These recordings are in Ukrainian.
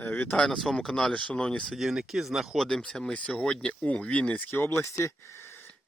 Е, Вітаю на своєму каналі, шановні садівники. Знаходимося ми сьогодні у Вінницькій області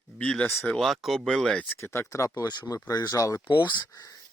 біля села Кобилецьке. Так трапилося, що ми проїжджали повз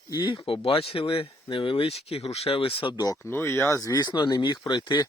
і побачили невеличкий грушевий садок. Ну і я, звісно, не міг пройти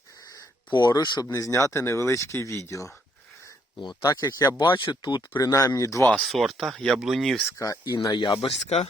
поруч, щоб не зняти невеличке відео. От, так як я бачу, тут принаймні два сорта: Яблунівська і Ноябрьська,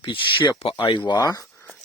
підщепа айва.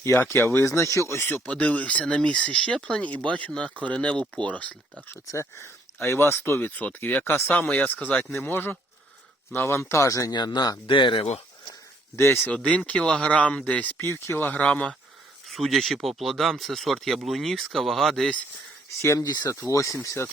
Як я визначив, ось подивився на місце щеплення і бачу на кореневу поросль. Так що це айва 100%. Яка саме я сказати не можу. Навантаження на дерево десь 1 кг, десь пів кілограма. Судячи по плодам, це сорт Яблунівська, вага десь 70-80,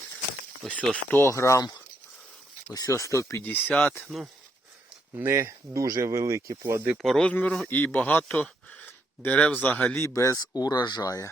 ось о 100 грам, ось о 150. Ну, не дуже великі плоди по розміру і багато дерев взагалі без урожаю.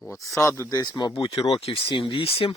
От, саду десь, мабуть, років 7-8,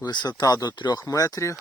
висота до 3 метрів,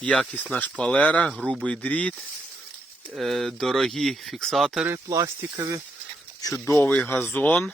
якісна шпалера, грубий дріт, е, дорогі фіксатори пластикові, чудовий газон.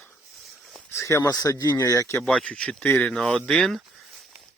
Схема садіння, як я бачу, 4 на 1.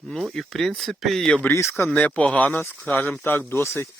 Ну і в принципі і обрізка непогана, скажімо так, досить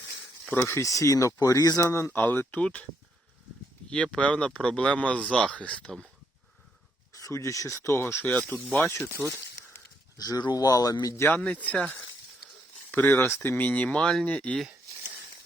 професійно порізана, але тут є певна проблема з захистом. Судячи з того, що я тут бачу, тут жирувала мідяниця, прирости мінімальні і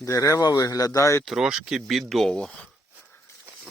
дерева виглядають трошки бідово.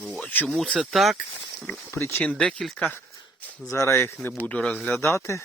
О, чому це так? Причин декілька. Зараз їх не буду розглядати.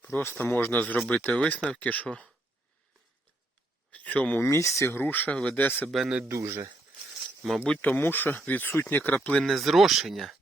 Просто можна зробити висновки, що в цьому місці груша веде себе не дуже. Мабуть, тому що відсутнє краплинне зрошення.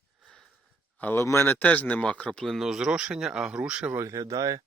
Але в мене теж нема краплинного зрошення, а груша виглядає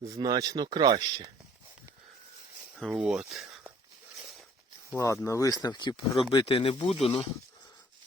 значно краще. От. Ладно, висновки робити не буду, ну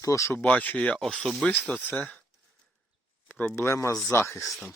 то, що бачу я особисто, це проблема з захистом.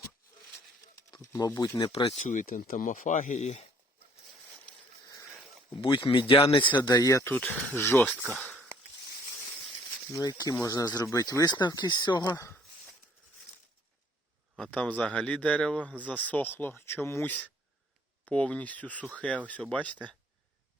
Тут, мабуть, не працюють ентомофаги і Будь мідяниця дає тут жорстко. Ну, які можна зробити висновки з цього? А там взагалі дерево засохло чомусь повністю сухе. Ось, бачите?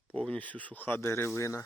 Повністю суха деревина.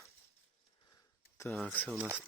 Так, це у нас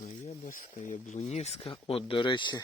Ноябрьська, Яблунівська. От, до речі,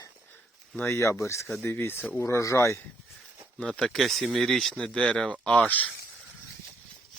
Ноябрьська. Дивіться, урожай на таке сімирічне дерево аж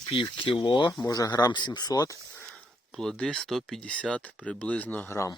пів кіло, може грам 700, плоди 150 приблизно грам.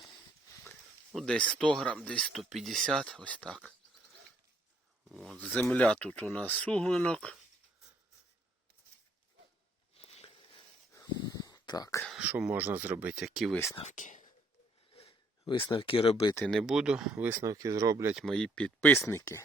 Ну, десь 100 грам, десь 150, ось так. От, земля тут у нас суглинок. Так, що можна зробити? Які висновки? Висновки робити не буду. Висновки зроблять мої підписники.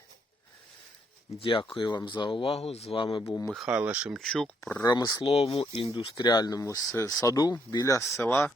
Дякую вам за увагу. З вами був Михайло Шемчук в промисловому індустріальному саду біля села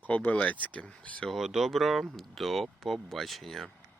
Кобилецьке. Всього доброго, до побачення.